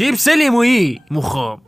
چیپس لیمویی. مخام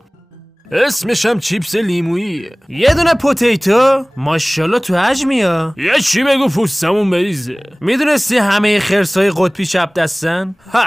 اسمشم چیپس لیمویی. یه دونه potato. ماشاءالله تو حجمیا یه چی بگو پوستمون بریزه. می‌دونستی همه خرسای قطبی چپ دستن؟ ها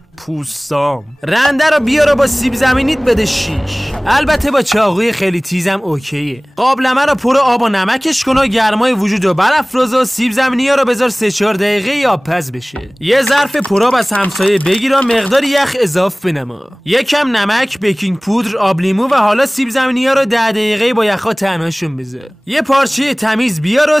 پوستام. رنده رو بیار با سیب زمینیت بده شیش. البته با چاقوی خیلی تیزم اوکیه. قابلمه رو پر آب و نمکش کن و گرمای وجود رو برافراز و سیب زمینی ها رو بذار 3 4 دقیقه یا پز بشه. یه ظرف پرآب از همسایه بگیر و مقدار یخ اضاف بنما. یکم نمک بیکینگ پودر آب لیمو و حالا سیب زمینی ها رو 10 دقیقه با یخا تنهاشون بذار. یه پارچه تمیز بیار و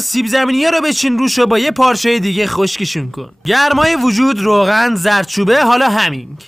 سیب زمینی ها رو بچین روش و با یه پارچه دیگه خشکشون کن. گرمای وجود روغن زردچوبه حالا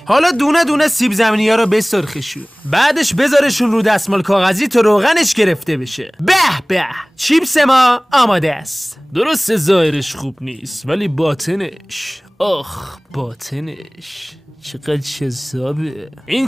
حالا دونه دونه سیب زمینی ها رو بسرخشون بعدش بذارشون رو دستمال کاغذی تا روغنش گرفته بشه. به به چیپس ما آماده است. درست ظاهرش خوب نیست ولی باطنش. آخ باطنش. چقدر جذابه. این